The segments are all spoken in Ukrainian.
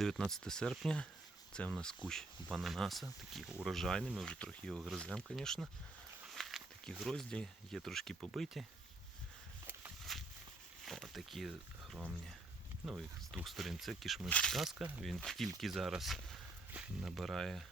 19 серпня. Це у нас кущ бананаса, такий урожайний, ми вже трохи його гриземо, звісно. Такі грозді, є трошки побиті. О, такі громні. Ну, їх з двох сторін це кішмиш сказка. Він тільки зараз набирає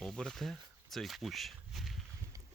оберти. Цей кущ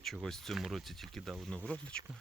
чогось в цьому році тільки дав одну гроздочку.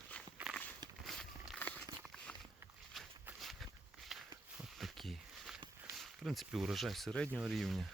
От такий. В принципі, урожай середнього рівня.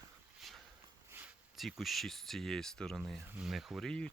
Ці кущі з цієї сторони не хворіють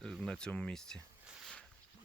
на, цьому місці.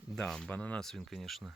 Да, бананас він, звісно,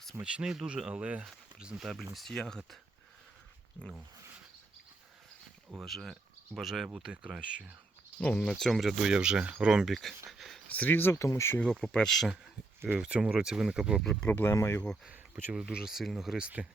смачний дуже, але презентабельність ягод ну, вважає, бажає бути кращою. Ну, на цьому ряду я вже ромбік зрізав, тому що його, по-перше, е, в цьому році виникла проблема, його почали дуже сильно гризти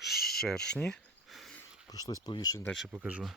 шершні. Прийшлось повішати, далі покажу.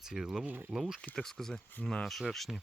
Ці ловушки, так сказати, на шершні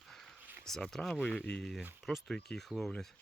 з отравою і просто які їх ловлять.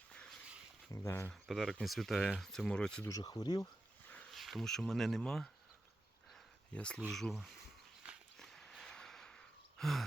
Да, подарок не святає в цьому році дуже хворів, тому що мене нема. Я служу.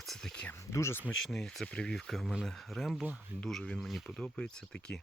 Це таке. Дуже смачний. Це привівка в мене Рембо. Дуже він мені подобається. Такі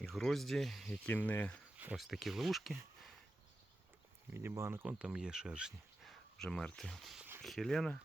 грозді, які не ось такі ловушки. Від банок, вон там є шершні, вже мертві. Хелена.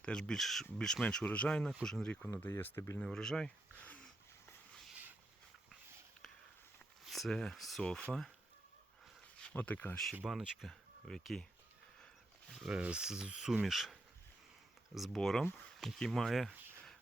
Теж більш, більш-менш урожайна, кожен рік вона дає стабільний урожай. Це софа. Отака ще баночка, в якій е, суміш з бором, який має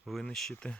винищити.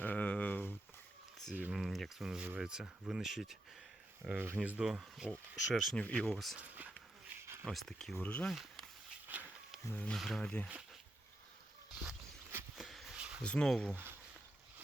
Е, ці, як це називається? Винищить гніздо шершнів і ос. Ось такий урожай на винограді. Знову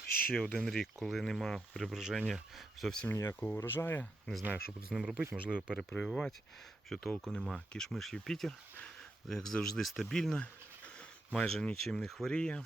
ще один рік, коли нема прибраження зовсім ніякого урожаю. Не знаю, що буду з ним робити, можливо, перепрививати, що толку нема. Кішмиш Юпітер, як завжди, стабільно, майже нічим не хворіє.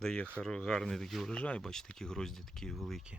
Дає гарний такий урожай, бачите, такі грозді такі великі.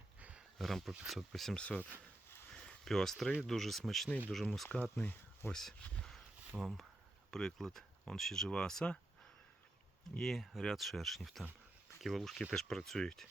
Грам по 500 по 700. Піострий, дуже смачний, дуже мускатний. Ось вам приклад. Вон ще жива оса і ряд шершнів там. Такі ловушки теж працюють.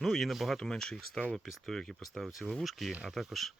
Ну і набагато менше їх стало після того, як я поставив ці ловушки, а також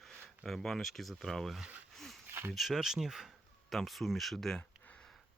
е, баночки з отравою. Від шершнів. Там суміш іде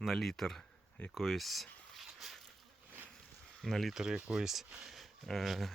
на літр якоїсь на літр якоїсь е,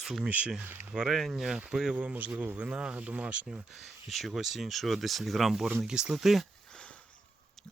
суміші варення, пиво, можливо, вина домашнього і чогось іншого, 10 грам борної кислоти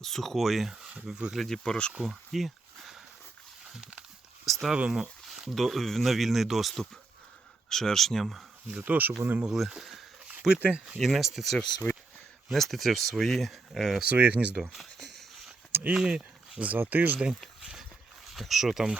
сухої в вигляді порошку і ставимо до, на вільний доступ шершням для того, щоб вони могли пити і нести це в свої, нести це в, свої, е, в своє гніздо. І за тиждень, якщо там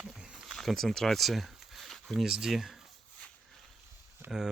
концентрація в гнізді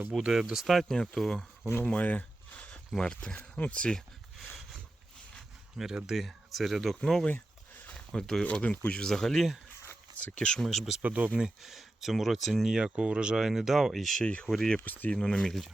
буде достатня, то воно має вмерти. Ну, ці ряди, це рядок новий. От один куч взагалі. Це кишмиш безподобний. В цьому році ніякого урожаю не дав і ще й хворіє постійно на мільдю.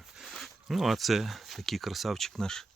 Ну, а це такий красавчик наш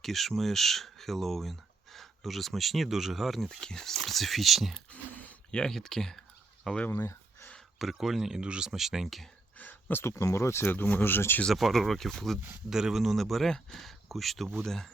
кішмиш Хеллоуін. Дуже смачні, дуже гарні, такі специфічні ягідки, але вони прикольні і дуже смачненькі. В наступному році, я думаю, вже чи за пару років, коли деревину не бере, кущ то буде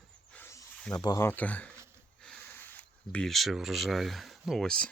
набагато більше врожаю. Ну ось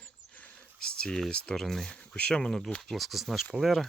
з цієї сторони. Куща в мене двох плоскосна шпалера,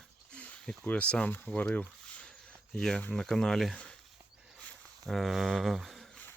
яку я сам варив, є на каналі е-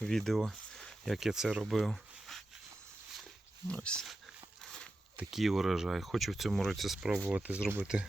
відео, як я це робив. Ось такий урожай. Хочу в цьому році спробувати зробити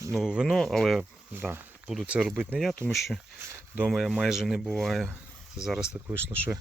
ну, вино, але да, буду це робити не я, тому що вдома я майже не буваю. Зараз так вийшло, що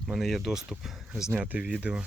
в мене є доступ зняти відео.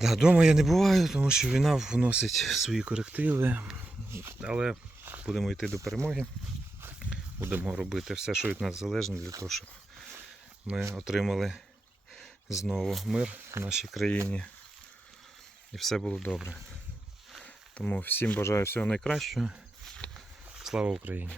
Да, Дома я не буваю, тому що війна вносить свої корективи. Але будемо йти до перемоги. Будемо робити все, що від нас залежне, для того, щоб ми отримали знову мир в нашій країні. І все було добре. Тому всім бажаю всього найкращого. Слава Україні!